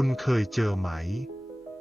คุณเคยเจอไหม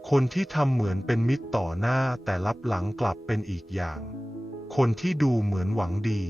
คนที่ทำเหมือนเป็นมิตรต่อหน้าแต่ลับหลังกลับเป็นอีกอย่าง คนที่ดูเหมือนหวังดี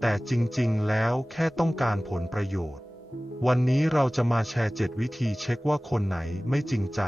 แต่จริงๆ แล้วแค่ต้องการผลประโยชน์ วันนี้เราจะมาแชร์7วิธีเช็คว่าคนไหนไม่จริงใจ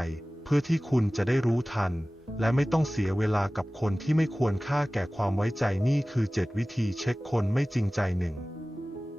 เพื่อที่คุณจะได้รู้ทัน และไม่ต้องเสียเวลากับคนที่ไม่ควรค่าแก่ความไว้ใจนี่คือ7วิธีเช็คคนไม่จริงใจหนึ่ง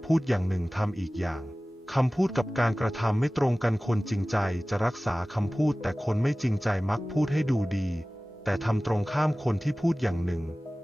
พูดอย่างหนึ่งทำอีกอย่าง คำพูดกับการกระทำไม่ตรงกันคนจริงใจจะรักษาคำพูด แต่คนไม่จริงใจมักพูดให้ดูดี แต่ทำตรงข้ามคนที่พูดอย่างหนึ่ง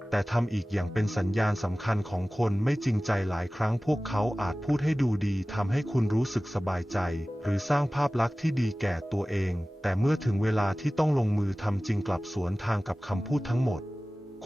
แต่ทำอีกอย่างเป็นสัญญาณสำคัญของคนไม่จริงใจหลายครั้งพวกเขาอาจพูดให้ดูดีทำให้คุณรู้สึกสบายใจ หรือสร้างภาพลักษณ์ที่ดีแก่ตัวเอง แต่เมื่อถึงเวลาที่ต้องลงมือทำจริงกลับสวนทางกับคำพูดทั้งหมด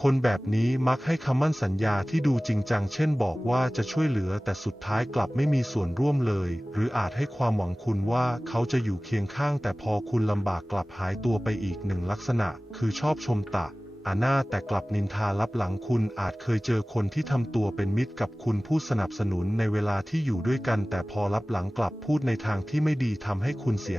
คนแบบนี้มักให้คำมั่นสัญญาที่ดูจริงจัง เช่นบอกว่าจะช่วยเหลือแต่สุดท้ายกลับไม่มีส่วนร่วมเลย หรืออาจให้ความหวังคุณว่าเขาจะอยู่เคียงข้าง แต่พอคุณลำบากกลับหายตัวไปอีกหนึ่งลักษณะ คือชอบชมตะอาหน้าแต่กลับนินทาลับหลังคุณอาจเคยเจอคนที่ทำตัวเป็นมิตรกับคุณผู้สนับสนุนในเวลาที่อยู่ด้วยกัน แต่พอรับหลังกลับพูดในทางที่ไม่ดีทำให้คุณเสีย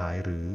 หายหรือ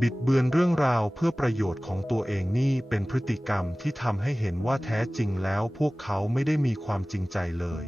บิดเบือนเรื่องราวเพื่อประโยชน์ของตัวเองนี่เป็นพฤติกรรมที่ทำให้เห็นว่าแท้จริงแล้วพวกเขาไม่ได้มีความจริงใจเลย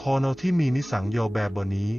คอนอที่มีนิสังยอแบบนี้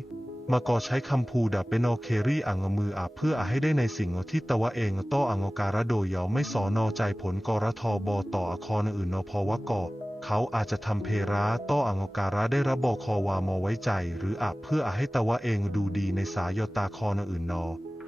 มากอใช้คำพูดาเป็นโอเครี่อ่างมืออาเพื่ออาให้ได้ในสิ่งที่ตะวะเองต้ออ่างการะโดยเยาไม่สอนอใจผลกรทบต่ออคอนอื่นนพวกอเขาอาจจะทำเพราต้ออ่างการะได้รับบอคอวามอไว้ใจ หรืออาเพื่ออาให้ตะวะเองดูดีในสายตาคอนอื่นนอ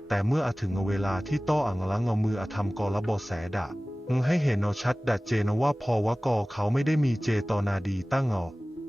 แต่เมื่ออาถึงเวลาที่ต้ออ่างลังเอามืออาทำกรบแสดะมึงให้เห็นอชัดดัดเจนว่าพอวกอเขาไม่ได้มีเจตนาดีตั้งออ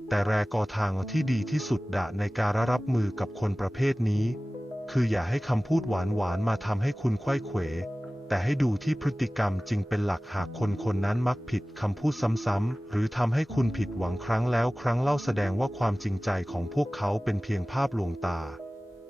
แต่แรกอทางที่ดีที่สุดดะในการรับมือกับคนประเภทนี้ คืออย่าให้คำพูดหวานหวานๆมาทำให้คุณไข้เขว แต่ให้ดูที่พฤติกรรมจริงเป็นหลักหากคนคนนั้นมักผิดคำพูดซ้ำๆหรือทำให้คุณผิดหวังครั้งแล้วครั้งเล่าแสดงว่าความจริงใจของพวกเขาเป็นเพียงภาพลวงตา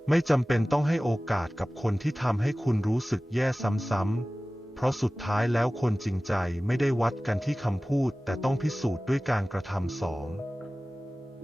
ไม่จำเป็นต้องให้โอกาสกับคนที่ทำให้คุณรู้สึกแย่ซ้ำๆ เพราะสุดท้ายแล้วคนจริงใจไม่ได้วัดกันที่คำพูด แต่ต้องพิสูจน์ด้วยการกระทำสอง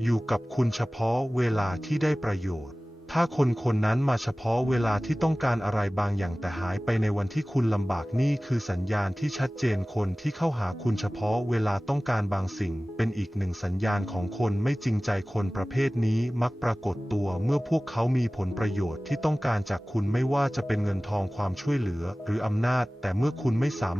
อยู่กับคุณเฉพาะเวลาที่ได้ประโยชน์ ถ้าคนคนนั้นมาเฉพาะเวลาที่ต้องการอะไรบางอย่างแต่หายไปในวันที่คุณลำบากนี่คือสัญญาณที่ชัดเจนคนที่เข้าหาคุณเฉพาะเวลาต้องการบางสิ่ง เป็นอีกหนึ่งสัญญาณของคนไม่จริงใจคนประเภทนี้มักปรากฏตัวเมื่อพวกเขามีผลประโยชน์ที่ต้องการจากคุณไม่ว่าจะเป็นเงินทองความช่วยเหลือ หรืออำนาจ แต่เมื่อคุณไม่สา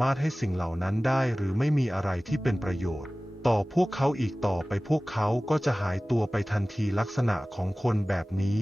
มารถให้สิ่งเหล่านั้นได้หรือไม่มีอะไรที่เป็นประโยชน์ต่อพวกเขาอีกต่อไปพวกเขาก็จะหายตัวไปทันทีลักษณะของคนแบบนี้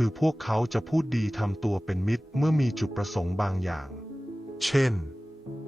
คือพวกเขาจะพูดดีทำตัวเป็นมิตรเมื่อมีจุดประสงค์บางอย่าง เช่น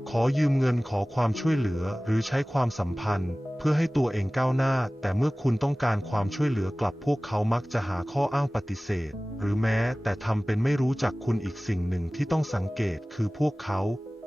ขอยืมเงินขอความช่วยเหลือหรือใช้ความสัมพันธ์ เพื่อให้ตัวเองก้าวหน้า แต่เมื่อคุณต้องการความช่วยเหลือกลับพวกเขามักจะหาข้ออ้างปฏิเสธ หรือแม้แต่ทำเป็นไม่รู้จักคุณอีกสิ่งหนึ่งที่ต้องสังเกตคือพวกเขา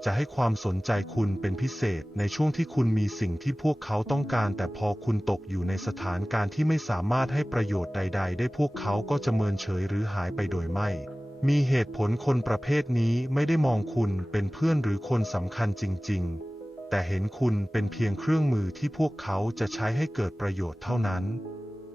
จะให้ความสนใจคุณเป็นพิเศษในช่วงที่คุณมีสิ่งที่พวกเขาต้องการ แต่พอคุณตกอยู่ในสถานการณ์ที่ไม่สามารถให้ประโยชน์ใด ๆ ได้พวกเขาก็จะเมินเฉยหรือหายไปโดยไม่ มีเหตุผลคนประเภทนี้ไม่ได้มองคุณเป็นเพื่อนหรือคนสำคัญจริง ๆ แต่เห็นคุณเป็นเพียงเครื่องมือที่พวกเขาจะใช้ให้เกิดประโยชน์เท่านั้น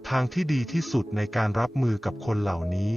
ทางที่ดีที่สุดในการรับมือกับคนเหล่านี้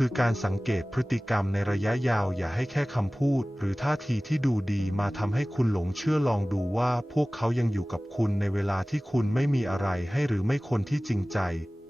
คือการสังเกตพฤติกรรมในระยะยาวอย่าให้แค่คำพูด หรือท่าทีที่ดูดีมาทำให้คุณหลงเชื่อลองดูว่าพวกเขายังอยู่กับคุณในเวลาที่คุณไม่มีอะไรให้หรือไม่คนที่จริงใจ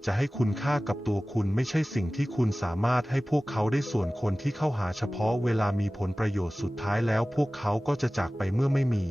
จะให้คุณค่ากับตัวคุณไม่ใช่สิ่งที่คุณสามารถให้พวกเขาได้ส่วนคนที่เข้าหาเฉพาะเวลามีผลประโยชน์สุดท้ายแล้วพวกเขาก็จะจากไปเมื่อไม่มี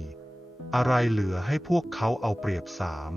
อะไรเหลือให้พวกเขาเอาเปรียบสาม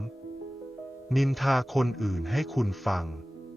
นินทาคนอื่นให้คุณฟัง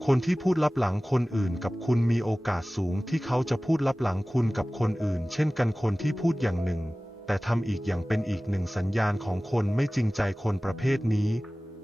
คนที่พูดลับหลังคนอื่นกับคุณมีโอกาสสูงที่เขาจะพูดลับหลังคุณกับคนอื่น เช่นกันคนที่พูดอย่างหนึ่ง แต่ทำอีกอย่างเป็นอีกหนึ่งสัญญาณของคนไม่จริงใจคนประเภทนี้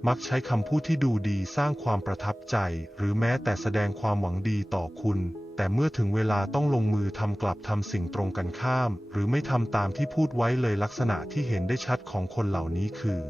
มักใช้คำพูดที่ดูดีสร้างความประทับใจ หรือแม้แต่แสดงความหวังดีต่อคุณ แต่เมื่อถึงเวลาต้องลงมือทำกลับทำสิ่งตรงกันข้าม หรือไม่ทำตามที่พูดไว้เลยลักษณะที่เห็นได้ชัดของคนเหล่านี้คือ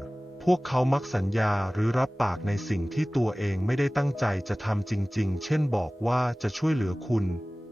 วกเขามักสัญญาหรือรับปากในสิ่งที่ตัวเองไม่ได้ตั้งใจจะทำจริง ๆ เช่นบอกว่าจะช่วยเหลือคุณ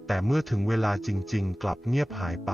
แต่เมื่อถึงเวลาจริง ๆ กลับเงียบหายไป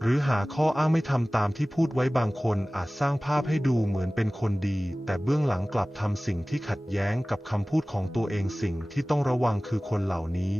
หรือหาข้ออ้างไม่ทำตามที่พูดไว้บางคนอาจสร้างภาพให้ดูเหมือนเป็นคนดี แต่เบื้องหลังกลับทำสิ่งที่ขัดแย้งกับคำพูดของตัวเองสิ่งที่ต้องระวังคือคนเหล่านี้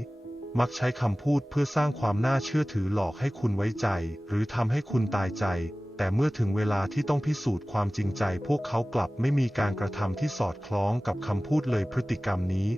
มักใช้คำพูดเพื่อสร้างความน่าเชื่อถือหลอกให้คุณไว้ใจ หรือทำให้คุณตายใจ แต่เมื่อถึงเวลาที่ต้องพิสูจน์ความจริงใจ พวกเขากลับไม่มีการกระทำที่สอดคล้องกับคำพูดเลยพฤติกรรมนี้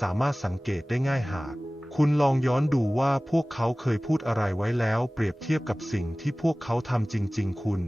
สามารถสังเกตได้ง่ายหาก คุณลองย้อนดูว่าพวกเขาเคยพูดอะไรไว้แล้ว เปรียบเทียบกับสิ่งที่พวกเขาทำจริง ๆ คุณ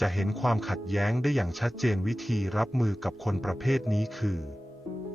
จะเห็นความขัดแย้งได้อย่างชัดเจนวิธีรับมือกับคนประเภทนี้คือ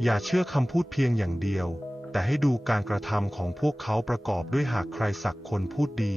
อย่าเชื่อคำพูดเพียงอย่างเดียว แต่ให้ดูการกระทำของพวกเขาประกอบด้วยหากใครสักคนพูดดี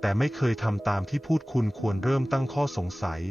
แต่ไม่เคยทำตามที่พูดคุณควรเริ่มตั้งข้อสงสัย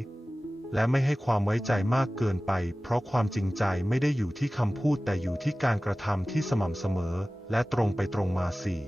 และไม่ให้ความไว้ใจมากเกินไป เพราะความจริงใจไม่ได้อยู่ที่คำพูดแต่อยู่ที่การกระทำที่สม่ำเสมอ และตรงไปตรงมาสี่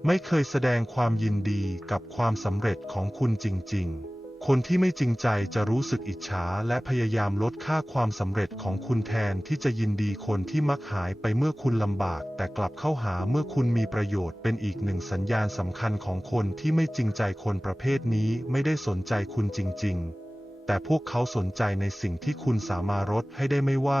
ไม่เคยแสดงความยินดีกับความสำเร็จของคุณจริง ๆ คนที่ไม่จริงใจจะรู้สึกอิจฉาและพยายามลดค่าความสำเร็จของคุณแทนที่จะยินดีคนที่มักหายไปเมื่อคุณลำบาก แต่กลับเข้าหาเมื่อคุณมีประโยชน์เป็นอีกหนึ่งสัญญาณสำคัญของคนที่ไม่จริงใจคนประเภทนี้ไม่ได้สนใจคุณจริง ๆ แต่พวกเขาสนใจในสิ่งที่คุณสามารถลดให้ได้ไม่ว่า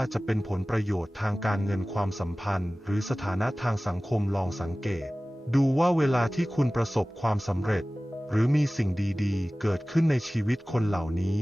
จะเป็นผลประโยชน์ทางการเงินความสัมพันธ์ หรือสถานะทางสังคมลองสังเกต ดูว่าเวลาที่คุณประสบความสำเร็จ หรือมีสิ่งดีๆ เกิดขึ้นในชีวิตคนเหล่านี้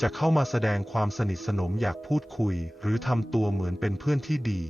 จะเข้ามาแสดงความสนิทสนมอยากพูดคุย หรือทำตัวเหมือนเป็นเพื่อนที่ดี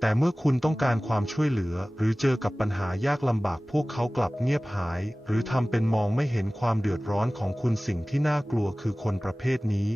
แต่เมื่อคุณต้องการความช่วยเหลือ หรือเจอกับปัญหายากลำบากพวกเขากลับเงียบหาย หรือทำเป็นมองไม่เห็นความเดือดร้อนของคุณสิ่งที่น่ากลัวคือคนประเภทนี้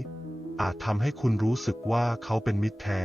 อาจทำให้คุณรู้สึกว่าเขาเป็นมิตรแท้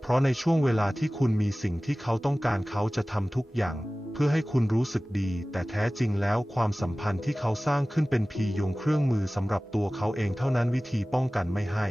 เพราะในช่วงเวลาที่คุณมีสิ่งที่เขาต้องการเขาจะทำทุกอย่าง เพื่อให้คุณรู้สึกดี แต่แท้จริงแล้วความสัมพันธ์ที่เขาสร้างขึ้นเป็นพียงเครื่องมือสำหรับตัวเขาเองเท่านั้นวิธีป้องกันไม่ให้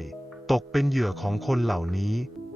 ตกเป็นเหยื่อของคนเหล่านี้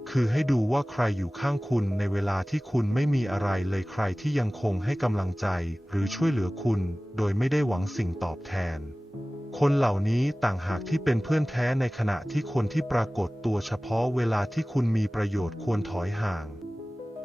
คือให้ดูว่าใครอยู่ข้างคุณในเวลาที่คุณไม่มีอะไรเลยใครที่ยังคงให้กำลังใจ หรือช่วยเหลือคุณ โดยไม่ได้หวังสิ่งตอบแทน คนเหล่านี้ต่างหากที่เป็นเพื่อนแท้ในขณะที่คนที่ปรากฏตัวเฉพาะเวลาที่คุณมีประโยชน์ควรถอยห่าง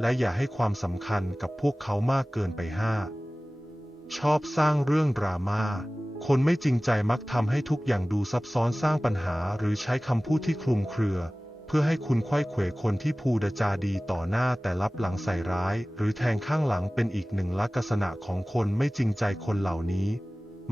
และอย่าให้ความสำคัญกับพวกเขามากเกินไปห้าชอบสร้างเรื่องดราม่าคนไม่จริงใจมักทำให้ทุกอย่างดูซับซ้อนสร้างปัญหาหรือใช้คำพูดที่คลุมเครือ เพื่อให้คุณควยเขวคนที่พูดจาดีต่อหน้าแต่รับหลังใส่ร้าย หรือแทงข้างหลังเป็นอีกหนึ่งลักษณะของคนไม่จริงใจคนเหล่านี้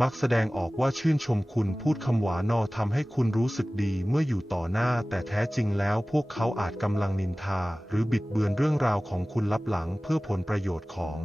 มักแสดงออกว่าชื่นชมคุณพูดคำหวานนอทำให้คุณรู้สึกดีเมื่ออยู่ต่อหน้า แต่แท้จริงแล้วพวกเขาอาจกำลังนินทา หรือบิดเบือนเรื่องราวของคุณลับหลังเพื่อผลประโยชน์ของ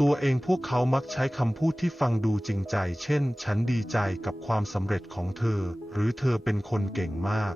ตัวเองพวกเขามักใช้คำพูดที่ฟังดูจริงใจ เช่น ฉันดีใจกับความสำเร็จของเธอ หรือเธอเป็นคนเก่งมาก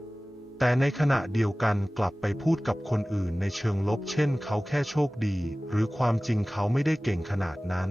แต่ในขณะเดียวกันกลับไปพูดกับคนอื่นในเชิงลบ เช่น เขาแค่โชคดี หรือความจริงเขาไม่ได้เก่งขนาดนั้น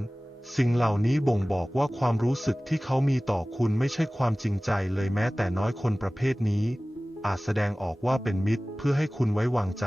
สิ่งเหล่านี้บ่งบอกว่าความรู้สึกที่เขามีต่อคุณไม่ใช่ความจริงใจเลยแม้แต่น้อยคนประเภทนี้ อาจแสดงออกว่าเป็นมิตรเพื่อให้คุณไว้วางใจ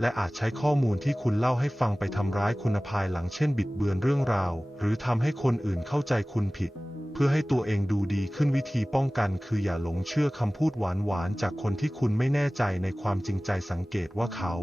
และอาจใช้ข้อมูลที่คุณเล่าให้ฟังไปทำร้ายคุณภายหลังเช่นบิดเบือนเรื่องราว หรือทำให้คนอื่นเข้าใจคุณผิด เพื่อให้ตัวเองดูดีขึ้นวิธีป้องกัน คืออย่าหลงเชื่อคำพูดหวานๆจากคนที่คุณไม่แน่ใจในความจริงใจสังเกตว่าเขา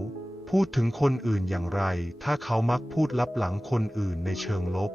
พูดถึงคนอื่นอย่างไร ถ้าเขามักพูดลับหลังคนอื่นในเชิงลบ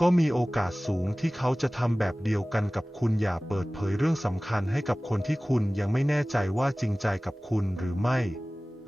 ก็มีโอกาสสูงที่เขาจะทำแบบเดียวกันกับคุณอย่าเปิดเผยเรื่องสำคัญให้กับคนที่คุณยังไม่แน่ใจว่าจริงใจกับคุณหรือไม่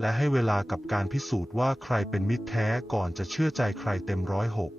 และให้เวลากับการพิสูจน์ว่าใครเป็นมิตรแท้ก่อนจะเชื่อใจใครเต็มร้อยหก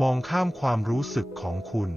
มองข้ามความรู้สึกของคุณ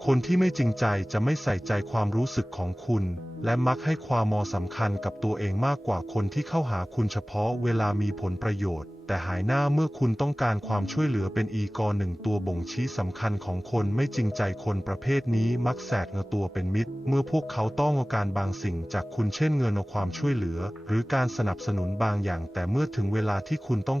คนที่ไม่จริงใจจะไม่ใส่ใจความรู้สึกของคุณ และมักให้ความมอสำคัญกับตัวเองมากกว่าคนที่เข้าหาคุณเฉพาะเวลามีผลประโยชน์ แต่หายหน้าเมื่อคุณต้องการความช่วยเหลือเป็นอีกอหนึ่งตัวบ่งชี้สำคัญของคนไม่จริงใจคนประเภทนี้มักแสกเงาตัวเป็นมิตร เมื่อพวกเขาต้องการบางสิ่งจากคุณเช่นเงินเอาความช่วยเหลือ หรือการสนับสนุนบางอย่าง แต่เมื่อถึงเวลาที่คุณต้อง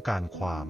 การความ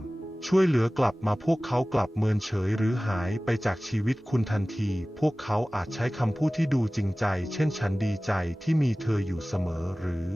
ช่วยเหลือกลับมาพวกเขากลับเมินเฉยหรือหายไปจากชีวิตคุณทันที พวกเขาอาจใช้คำพูดที่ดูจริงใจ เช่นฉันดีใจที่มีเธออยู่เสมอหรือ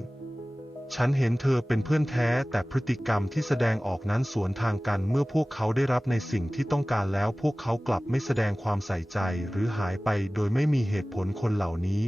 ฉันเห็นเธอเป็นเพื่อนแท้แต่พฤติกรรมที่แสดงออกนั้นสวนทางกันเมื่อพวกเขาได้รับในสิ่งที่ต้องการแล้ว พวกเขากลับไม่แสดงความใส่ใจหรือหายไปโดยไม่มีเหตุผลคนเหล่านี้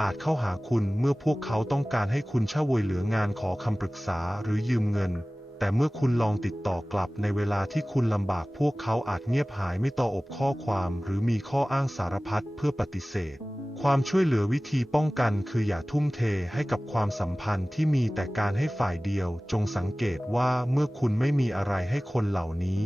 อาจเข้าหาคุณเมื่อพวกเขาต้องการให้คุณช่วยเหลืองานขอคำปรึกษาหรือยืมเงิน แต่เมื่อคุณลองติดต่อกลับในเวลาที่คุณลำบากพวกเขาอาจเงียบหายไม่ตอบข้อความ หรือมีข้ออ้างสารพัดเพื่อปฏิเสธ ความช่วยเหลือวิธีป้องกันคืออย่าทุ่มเทให้กับความสัมพันธ์ที่มีแต่การให้ฝ่ายเดียว จงสังเกตว่าเมื่อคุณไม่มีอะไรให้คนเหล่านี้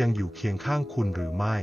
ยังอยู่เคียงข้างคุณหรือไม่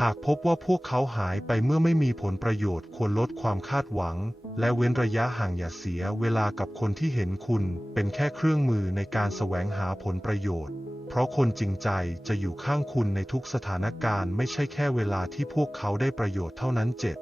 หากพบว่าพวกเขาหายไปเมื่อไม่มีผลประโยชน์ควรลดความคาดหวัง และเว้นระยะห่างอย่าเสียเวลากับคนที่เห็นคุณเป็นแค่เครื่องมือในการแสวงหาผลประโยชน์ เพราะคนจริงใจจะอยู่ข้างคุณในทุกสถานการณ์ไม่ใช่แค่เวลาที่พวกเขาได้ประโยชน์เท่านั้นเจ็ด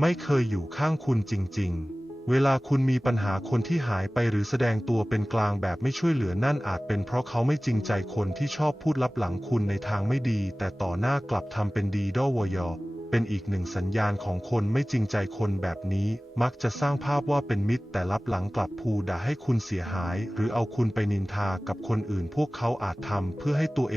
ไม่เคยอยู่ข้างคุณจริง ๆ เวลาคุณมีปัญหาคนที่หายไปหรือแสดงตัวเป็นกลางแบบไม่ช่วยเหลือนั่นอาจเป็นเพราะเขาไม่จริงใจคนที่ชอบพูดลับหลังคุณในทางไม่ดี แต่ต่อหน้ากลับทำเป็นดีด้อวยอ เป็นอีกหนึ่งสัญญาณของคนไม่จริงใจคนแบบนี้ มักจะสร้างภาพว่าเป็นมิตร แต่ลับหลังกลับพูด่าให้คุณเสียหาย หรือเอาคุณไปนินทากับคนอื่น พวกเขาอาจทำเพื่อให้ตัวเอ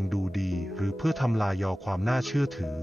งดูดี หรือเพื่อทำลายยอความน่าเชื่อถือ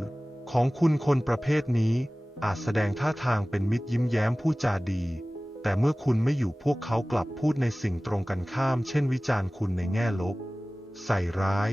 ของคุณคนประเภทนี้ อาจแสดงท่าทางเป็นมิตรยิ้มแย้มพูดจาดีแต่เมื่อคุณไม่อยู่พวกเขากลับพูดในสิ่งตรงกันข้าม เช่นวิจารณ์คุณในแง่ลบ ใส่ร้าย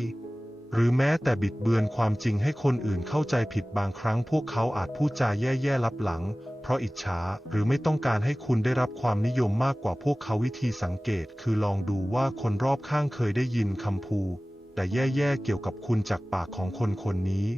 หรือแม้แต่บิดเบือนความจริงให้คนอื่นเข้าใจผิดบางครั้งพวกเขาอาจพูดจาแย่ๆลับหลัง เพราะอิจฉาหรือไม่ต้องการให้คุณได้รับความนิยมมากกว่าพวกเขาวิธีสังเกต คือลองดูว่าคนรอบข้างเคยได้ยินคำพูแต่แย่ๆเกี่ยวกับคุณจากปากของคนคนนี้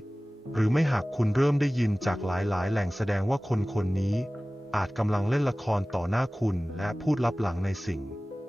หรือไม่หากคุณเริ่มได้ยินจากหลายๆ แหล่งแสดงว่าคนคนนี้ อาจกำลังเล่นละครต่อหน้าคุณและพูดลับหลังในสิ่ง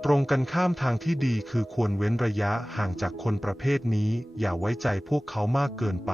ตรงกันข้ามทางที่ดีคือควรเว้นระยะห่างจากคนประเภทนี้ อย่าไว้ใจพวกเขามากเกินไป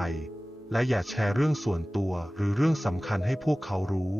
และอย่าแชร์เรื่องส่วนตัวหรือเรื่องสำคัญให้พวกเขารู้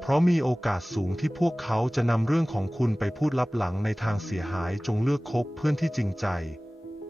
เพราะมีโอกาสสูงที่พวกเขาจะนำเรื่องของคุณไปพูดลับหลังในทางเสียหายจงเลือกคบเพื่อนที่จริงใจ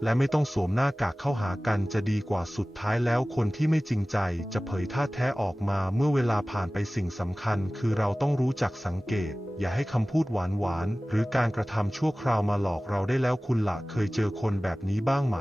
และไม่ต้องสวมหน้ากากเข้าหากันจะดีกว่าสุดท้ายแล้วคนที่ไม่จริงใจจะเผยท่าแท้ออกมาเมื่อเวลาผ่านไปสิ่งสำคัญ คือเราต้องรู้จักสังเกต อย่าให้คำพูดหวานหวานหรือการกระทำชั่วคราวมาหลอกเราได้แล้วคุณละเคยเจอคนแบบนี้บ้างไหม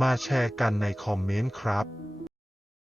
มาแชร์กันในคอมเมนต์ครับ